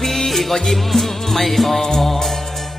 พี่ก็ยิ้มไม่ออก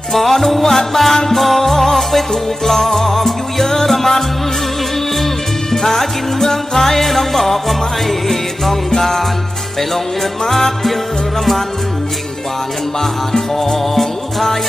หมอนวดบางกอกไปถูกหลอกอยู่เยอรมัน หากินเมืองไทยน้องบอกว่าไม่ต้องการ ไปลงเงินมากเยอรมัน ยิ่งกว่าเงินบาทของไทย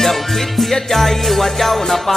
เจ้าคิดเสียใจว่าเจ้าน่ะไป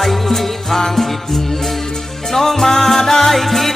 ทางผิด น้องมาได้คิด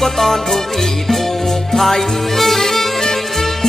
ก็ตอนถูกอีถูกไทย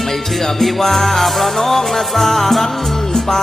ไม่เชื่อพี่ว่าเพราะน้องน่ะสารันไป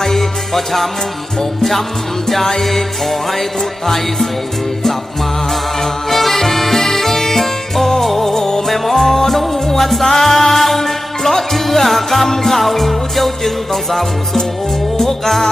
ก็ช้ำอกช้ำใจ ขอให้ทุกไทยส่งกลับมา โอ้แม่หมอนวดสาวเพราะเชื่อคำเขาเจ้าจึงต้องเศร้าโศกา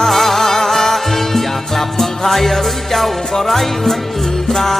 อยากกลับเมืองไทยหรือเจ้าก็ไร้เงินตรา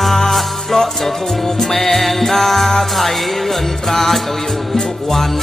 เพราะเจ้าถูกแมงดาไทยเงินตราเจ้าอยู่ทุกวัน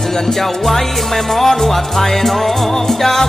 เตือนเจ้าไว้แม่หมอนวดไทยน้องเจ้า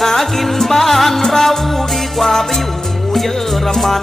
หากินบ้านเราดีกว่าไปอยู่เยอรมัน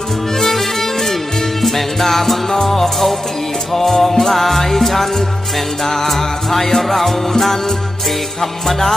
แมงดามังนอกเขาปีกทองหลายชั้น แมงดาไทยเรานั้นปีกธรรมดา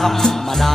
ธรรมดา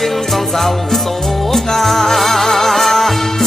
จึงต้องเศร้าโศกา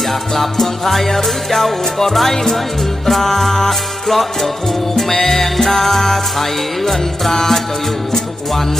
อยากกลับเมืองไทยหรือเจ้าก็ไร้เงินตรา เพราะเจ้าถูกแมงดาไทยเงินตราเจ้าอยู่ทุกวัน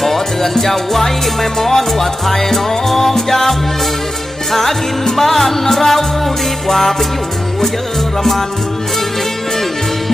ขอเตือนเจ้าไว้แม่หมอนวดไทยน้องเจ้า หากินบ้านเราดีกว่าไปอยู่เยอรมัน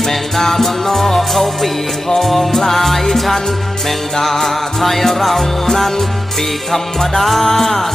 แมงดาเมืองนอกเขาปีกทองหลายชั้น มงดาไทยเรานั้นปีกธรรมดา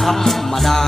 ธรรมดา